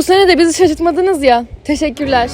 Bu sene de bizi şaşırtmadınız ya. Teşekkürler.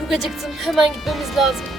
Çok acıktım. Hemen gitmemiz lazım.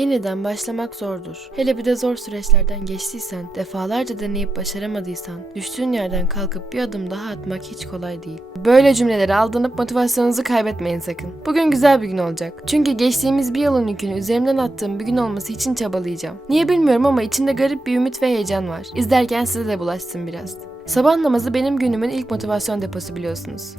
Yeniden başlamak zordur. Hele bir de zor süreçlerden geçtiysen, defalarca deneyip başaramadıysan, düştüğün yerden kalkıp bir adım daha atmak hiç kolay değil. Böyle cümleleri aldanıp motivasyonunuzu kaybetmeyin sakın. Bugün güzel bir gün olacak. Çünkü geçtiğimiz bir yılın yükünü üzerimden attığım bir gün olması için çabalayacağım. Niye bilmiyorum ama içinde garip bir ümit ve heyecan var. İzlerken size de bulaşsın biraz. Sabah namazı benim günümün ilk motivasyon deposu biliyorsunuz.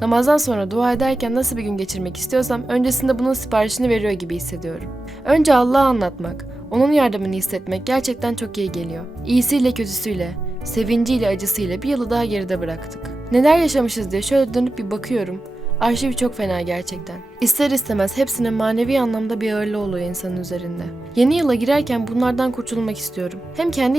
Namazdan sonra dua ederken nasıl bir gün geçirmek istiyorsam öncesinde bunun siparişini veriyor gibi hissediyorum. Önce Allah'a anlatmak, onun yardımını hissetmek gerçekten çok iyi geliyor. İyisiyle kötüsüyle, sevinciyle acısıyla bir yılı daha geride bıraktık. Neler yaşamışız diye şöyle dönüp bir bakıyorum. Arşiv çok fena gerçekten. İster istemez hepsinin manevi anlamda bir ağırlığı oluyor insanın üzerinde. Yeni yıla girerken bunlardan kurtulmak istiyorum. Hem kendi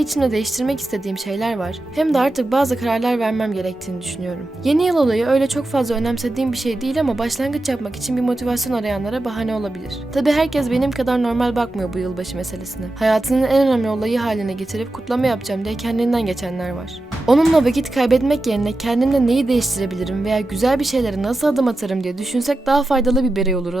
içimde değiştirmek istediğim şeyler var, hem de artık bazı kararlar vermem gerektiğini düşünüyorum. Yeni yıl olayı öyle çok fazla önemsediğim bir şey değil ama başlangıç yapmak için bir motivasyon arayanlara bahane olabilir. Tabi herkes benim kadar normal bakmıyor bu yılbaşı meselesine. Hayatının en önemli olayı haline getirip kutlama yapacağım diye kendinden geçenler var. Onunla vakit kaybetmek yerine kendimde neyi değiştirebilirim veya güzel bir şeylere nasıl adım atarım diye düşünsek daha faydalı bir birey oluruz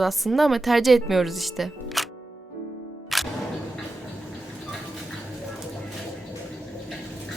aslında ama tercih etmiyoruz işte.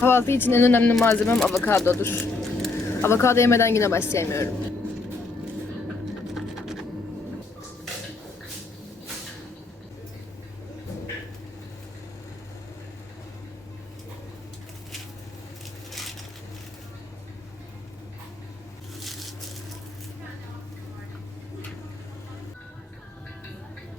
Kahvaltı için en önemli malzemem avokadodur. Avokado yemeden yine başlayamıyorum.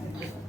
Thank you.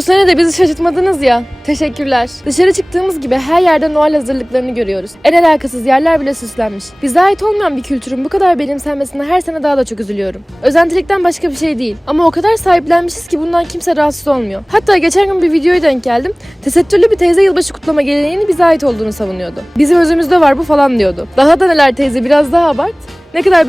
Bu sene de bizi şaşırtmadınız ya. Teşekkürler. Dışarı çıktığımız gibi her yerde Noel hazırlıklarını görüyoruz. En alakasız yerler bile süslenmiş. Bize ait olmayan bir kültürün bu kadar benimsenmesine her sene daha da çok üzülüyorum. Özentilikten başka bir şey değil. Ama o kadar sahiplenmişiz ki bundan kimse rahatsız olmuyor. Hatta geçen gün bir videoya denk geldim. Tesettürlü bir teyze yılbaşı kutlama geleneğinin bize ait olduğunu savunuyordu. Bizim özümüzde var bu falan diyordu. Daha da neler teyze biraz daha abart. Ne kadar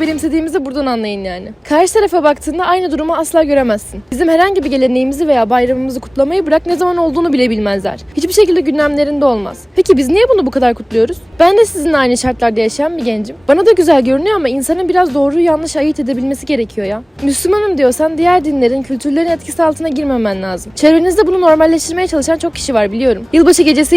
benimsediğimizi buradan anlayın yani. Karşı tarafa baktığında aynı durumu asla göremezsin. Bizim herhangi bir geleneğimizi veya bayramımızı kutlamayı bırak ne zaman olduğunu bile bilmezler. Hiçbir şekilde gündemlerinde olmaz. Peki biz niye bunu bu kadar kutluyoruz? Ben de sizinle aynı şartlarda yaşayan bir gencim. Bana da güzel görünüyor ama insanın biraz doğruyu yanlış ayırt edebilmesi gerekiyor ya. Müslümanım diyorsan diğer dinlerin, kültürlerin etkisi altına girmemen lazım. Çevrenizde bunu normalleştirmeye çalışan çok kişi var biliyorum. Yılbaşı gecesi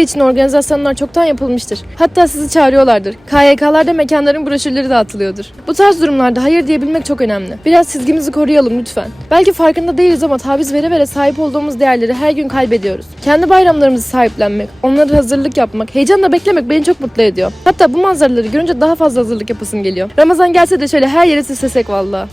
için organizasyonlar çoktan yapılmıştır. Hatta sizi çağırıyorlardır. KYK'larda mekanların broşürleri dağıtılıyordur. Bu tarz durumlarda hayır diyebilmek çok önemli. Biraz çizgimizi koruyalım lütfen. Belki farkında değiliz ama taviz vere vere sahip olduğumuz değerleri her gün kaybediyoruz. Kendi bayramlarımızı sahiplenmek, onları hazırlık yapmak, heyecanla beklemek beni çok mutlu ediyor. Hatta bu manzaraları görünce daha fazla hazırlık yapasım geliyor. Ramazan gelse de şöyle her yere süslesek valla.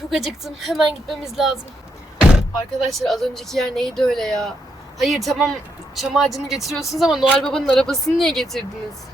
Çok acıktım. Hemen gitmemiz lazım. Arkadaşlar az önceki yer neydi öyle ya? Hayır tamam çam ağacını getiriyorsunuz ama Noel Baba'nın arabasını niye getirdiniz?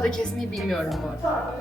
Avokado kesmeyi bilmiyorum bu arada.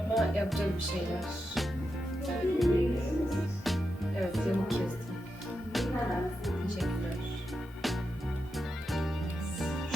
Ama yapacağız bir şeyler. Evet, yamuk kestim. Teşekkürler.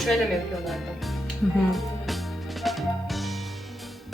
şöyle mi yapıyorlardı?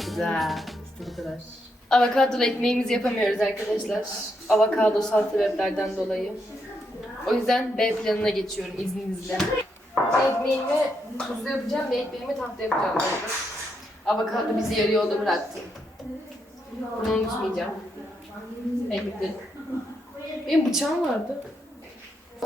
Güzel. İşte bu kadar. Avokadolu ekmeğimizi yapamıyoruz arkadaşlar. Avokadosal sebeplerden dolayı. O yüzden B planına geçiyorum izninizle. Ekmeğimi tuzlu yapacağım ve ekmeğimi tahta yapacağım. Avokado bizi yarı yolda bıraktı. Bunu unutmayacağım. Ekmekleri. Benim bıçağım vardı.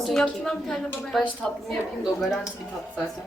Yaptığından bir tane bana baş tatlımı yapayım da o garanti bir tat zaten.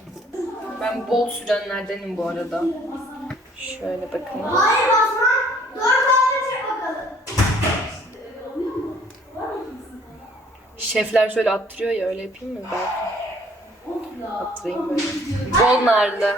Ben bol sürenlerdenim bu arada. Şöyle bakın. Şefler şöyle attırıyor ya öyle yapayım mı ben? Attırayım. Bol narlı.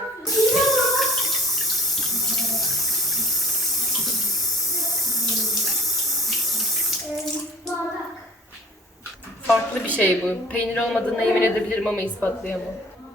Farklı bir şey bu. Peynir olmadığına yemin edebilirim ama ispatlayamam.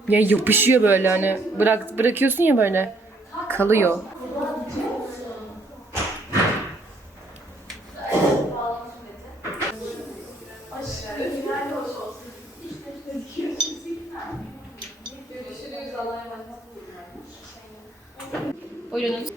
Ya yapışıyor böyle hani. Bırak, bırakıyorsun ya böyle. Kalıyor. Buyurunuz.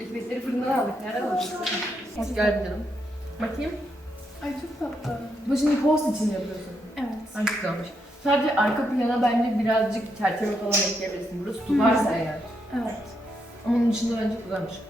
Ekmekleri fırından aldık. Nereden aldık? Hoş geldin canım. Bakayım. Ay çok tatlı. Bu şimdi post için yapıyorsun. Evet. Ay çok güzelmiş. Sadece arka plana bence birazcık çerçeve falan ekleyebilirsin. Burası su varsa eğer. Evet. Ama onun dışında bence güzelmiş.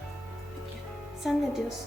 Sen ne diyorsun?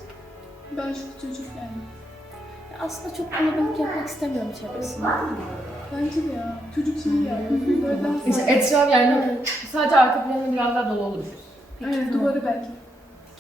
Ben çok çocuk yani. Ya aslında çok kalabalık yapmak istemiyorum çevresinde. Bence de ya. Çocuk şeyi ya. İşte etraf yani sadece arka planı biraz daha dolu olur. Evet, duvarı belki.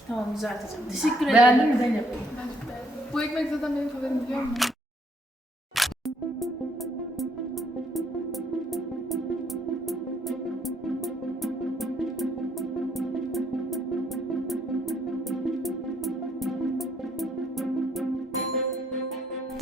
Tamam düzelteceğim. Teşekkür ederim. Beğendin mi Zeynep? Ben çok beğendim. Bu ekmek zaten benim favorim biliyor musun?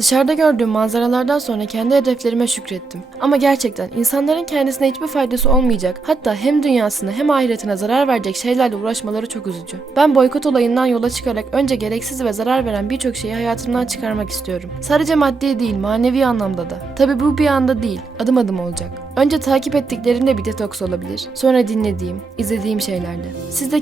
Dışarıda gördüğüm manzaralardan sonra kendi hedeflerime şükrettim. Ama gerçekten insanların kendisine hiçbir faydası olmayacak, hatta hem dünyasına hem ahiretine zarar verecek şeylerle uğraşmaları çok üzücü. Ben boykot olayından yola çıkarak önce gereksiz ve zarar veren birçok şeyi hayatımdan çıkarmak istiyorum. Sadece maddi değil, manevi anlamda da. Tabi bu bir anda değil, adım adım olacak. Önce takip ettiklerimde bir detoks olabilir. Sonra dinlediğim, izlediğim şeylerle. Siz de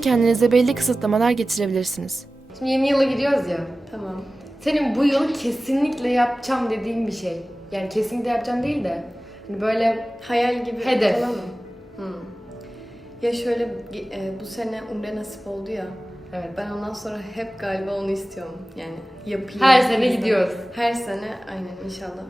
kendinize belli kısıtlamalar getirebilirsiniz. Şimdi yeni yıla giriyoruz ya. Tamam. Senin bu yıl kesinlikle yapacağım dediğin bir şey. Yani kesinlikle yapacağım değil de. Hani böyle Hayal gibi Hedef. falan mı? Hmm. Ya şöyle e, bu sene umre nasip oldu ya. evet. Ben ondan sonra hep galiba onu istiyorum. Yani yapayım. Her sene yapayım. gidiyoruz. Her sene aynen inşallah.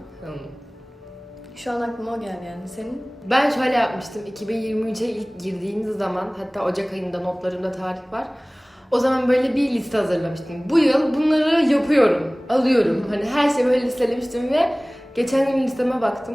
Şu an aklıma o geldi yani. Senin? Ben şöyle yapmıştım. 2023'e ilk girdiğimiz zaman hatta Ocak ayında notlarımda tarih var. O zaman böyle bir liste hazırlamıştım. Bu yıl bunları yapıyorum, alıyorum. Hani her şeyi böyle listelemiştim ve geçen gün listeme baktım.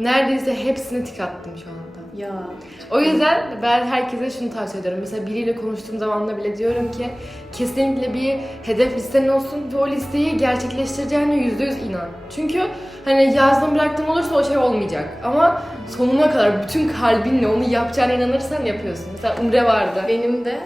Neredeyse hepsini tik attım şu anda. Ya. O yüzden ben herkese şunu tavsiye ediyorum. Mesela biriyle konuştuğum zaman da bile diyorum ki kesinlikle bir hedef listen olsun ve o listeyi gerçekleştireceğine yüzde yüz inan. Çünkü hani yazdığın bıraktığın olursa o şey olmayacak. Ama sonuna kadar bütün kalbinle onu yapacağına inanırsan yapıyorsun. Mesela Umre vardı. Benim de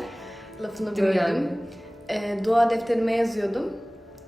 lafını böldüm. geldi. E, dua defterime yazıyordum.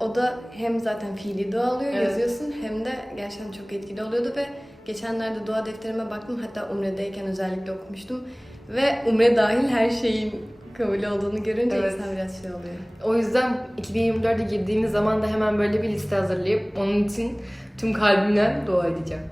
O da hem zaten fiili dua alıyor Evet. yazıyorsun hem de gerçekten çok etkili oluyordu ve geçenlerde dua defterime baktım hatta umredeyken özellikle okumuştum ve umre dahil her şeyin kabul olduğunu görünce Evet. insan biraz şey oluyor. O yüzden 2024'e girdiğimiz zaman da hemen böyle bir liste hazırlayıp onun için tüm kalbimle dua edeceğim.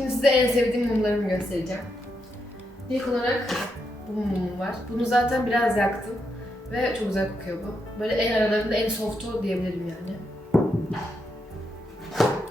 Şimdi size en sevdiğim mumlarımı göstereceğim. İlk olarak bu mumum var. Bunu zaten biraz yaktım ve çok güzel kokuyor bu. Böyle en aralarında en softu diyebilirim yani.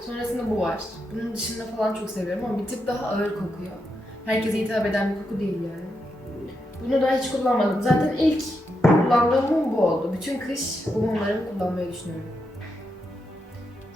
Sonrasında bu var. Bunun dışında falan çok seviyorum ama bir tık daha ağır kokuyor. Herkese hitap eden bir koku değil yani. Bunu da hiç kullanmadım. Zaten ilk kullandığım mum bu oldu. Bütün kış bu mumları kullanmayı düşünüyorum.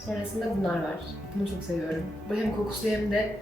Sonrasında bunlar var. Bunu çok seviyorum. Bu hem kokusu hem de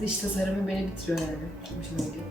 dış tasarımı beni bitiriyor yani. Çok hoşuma gidiyor.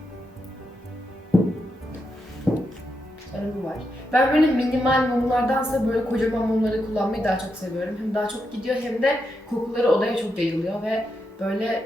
Sonra bu var. Ben böyle minimal mumlardansa böyle kocaman mumları kullanmayı daha çok seviyorum. Hem daha çok gidiyor hem de kokuları odaya çok yayılıyor ve böyle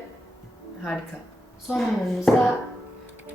harika. Son mumumuz da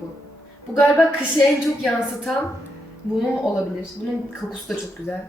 bu. Bu galiba kışı en çok yansıtan mumum olabilir. Bunun kokusu da çok güzel.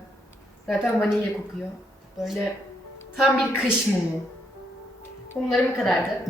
Zaten vanilya kokuyor. Böyle tam bir kış mumu. Mumlarım kadardı.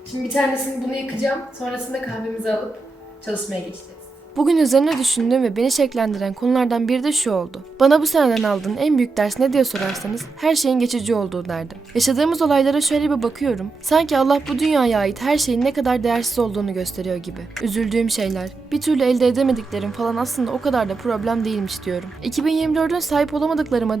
Şimdi bir tanesini bunu yıkacağım. Sonrasında kahvemizi alıp çalışmaya geçeceğiz. Bugün üzerine düşündüğüm ve beni şekillendiren konulardan biri de şu oldu. Bana bu seneden aldığın en büyük ders ne diye sorarsanız her şeyin geçici olduğu derdim. Yaşadığımız olaylara şöyle bir bakıyorum. Sanki Allah bu dünyaya ait her şeyin ne kadar değersiz olduğunu gösteriyor gibi. Üzüldüğüm şeyler, bir türlü elde edemediklerim falan aslında o kadar da problem değilmiş diyorum. 2024'ün sahip olamadıklarıma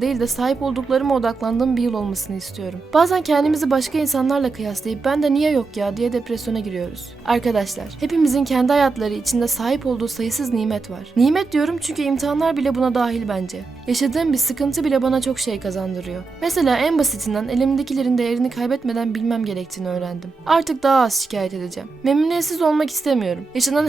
değil de sahip olduklarıma odaklandığım bir yıl olmasını istiyorum. Bazen kendimizi başka insanlarla kıyaslayıp ben de niye yok ya diye depresyona giriyoruz. Arkadaşlar, hepimizin kendi hayatları içinde sahip olduğu sayısız nimet var. Nimet diyorum çünkü imtihanlar bile buna dahil bence. Yaşadığım bir sıkıntı bile bana çok şey kazandırıyor. Mesela en basitinden elimdekilerin değerini kaybetmeden bilmem gerektiğini öğrendim. Artık daha az şikayet edeceğim. Memnuniyetsiz olmak istemiyorum. Yaşanan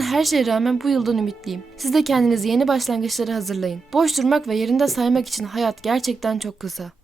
her şeye rağmen bu yıldan ümitliyim. Siz de kendinizi yeni başlangıçlara hazırlayın. Boş durmak ve yerinde saymak için hayat gerçekten çok kısa.